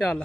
ਚੱਲ।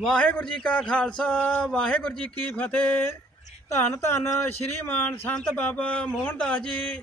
ਵਾਹਿਗੁਰੂ ਜੀ ਕਾ ਖਾਲਸਾ, ਵਾਹਿਗੁਰੂ ਜੀ ਕੀ ਫਤਿਹ। ਧੰਨ ਧੰਨ ਸ਼੍ਰੀ ਮਾਨ ਸੰਤ ਬਾਬਾ ਮੋਹਨ ਦਾਸ ਜੀ।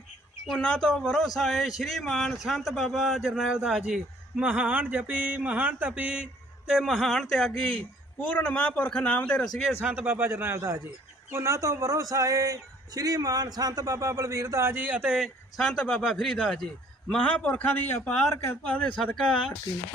ਉਹਨਾਂ ਤੋਂ ਵਰੋਸਾਏ ਸ਼੍ਰੀ ਮਾਨ ਸੰਤ ਬਾਬਾ ਜਰਨੈਲ ਦਾਸ ਜੀ। ਮਹਾਨ ਜਪੀ, ਮਹਾਨ ਤਪੀ ਤੇ ਮਹਾਨ ਤਿਆਗੀ। ਪੂਰਨ ਮਹਾਂਪੁਰਖ ਨਾਮ ਦੇ ਰਸੀਏ ਸੰਤ ਬਾਬਾ ਜਰਨੈਲ ਦਾਸ ਜੀ। ਉਹਨਾਂ ਤੋਂ ਵਰੋਸਾਏ ਸ਼੍ਰੀ ਮਾਨ ਸੰਤ ਬਾਬਾ ਬਲਵੀਰ ਦਾਸ ਜੀ ਅਤੇ ਸੰਤ ਬਾਬਾ ਫਰੀਦਾਸ ਜੀ। ਮਹਾਂਪੁਰਖਾਂ ਦੀ ਅਪਾਰ ਕਿਰਪਾ ਦੇ ਸਦਕਾ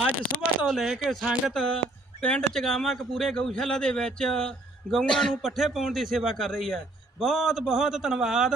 ਅੱਜ ਸਵੇਰ ਤੋਂ ਲੈ ਕੇ ਸੰਗਤ ਪਿੰਡ ਚਗਾਮਾ ਕਪੂਰੇ ਗਊਸ਼ਾਲਾ ਦੇ ਵਿੱਚ ਗਊਆਂ ਨੂੰ ਪੱਠੇ ਪਾਉਣ ਦੀ ਸੇਵਾ ਕਰ ਰਹੀ ਹੈ। ਬਹੁਤ ਬਹੁਤ ਧੰਨਵਾਦ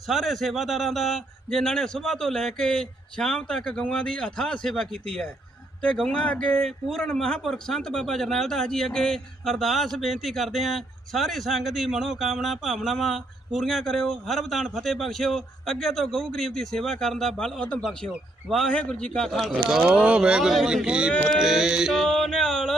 ਸਾਰੇ ਸੇਵਾਦਾਰਾਂ ਦਾ ਜਿਨ੍ਹਾਂ ਨੇ ਸਵੇਰ ਤੋਂ ਲੈ ਕੇ ਸ਼ਾਮ ਤੱਕ ਗਊਆਂ ਦੀ ਅਥਾਹ ਸੇਵਾ ਕੀਤੀ ਹੈ। ਤੇ ਗਊਆਂ ਅੱਗੇ ਪੂਰਨ ਮਹਾਂਪੁਰਖ ਸੰਤ ਬਾਬਾ ਜਰਨੈਲ ਦਾਸ ਜੀ ਅੱਗੇ ਅਰਦਾਸ ਬੇਨਤੀ ਕਰਦੇ ਆਂ ਸਾਰੀ ਸੰਗਤ ਦੀ ਮਨੋ ਕਾਮਨਾ ਭਾਵਨਾਵਾਂ ਪੂਰੀਆਂ ਕਰਿਓ ਹਰ ਵਿਧਾਨ ਫਤਿਹ ਬਖਸ਼ਿਓ ਅੱਗੇ ਤੋਂ ਗਊ ਗਰੀਬ ਦੀ ਸੇਵਾ ਕਰਨ ਦਾ ਬਲ ਉਦਮ ਬਖਸ਼ਿਓ। ਵਾਹਿਗੁਰੂ ਜੀ ਕਾ ਖਾਲਸਾ। ਵਾਹਿਗੁਰੂ ਜੀ ਕੀ ਫਤਿਹ। ਸੋ ਨਿਹਾਲ।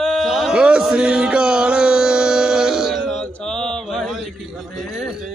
ਸਤਿ ਸ੍ਰੀ ਅਕਾਲ। ਵਾਹਿਗੁਰੂ ਜੀ ਕੀ ਫਤਿਹ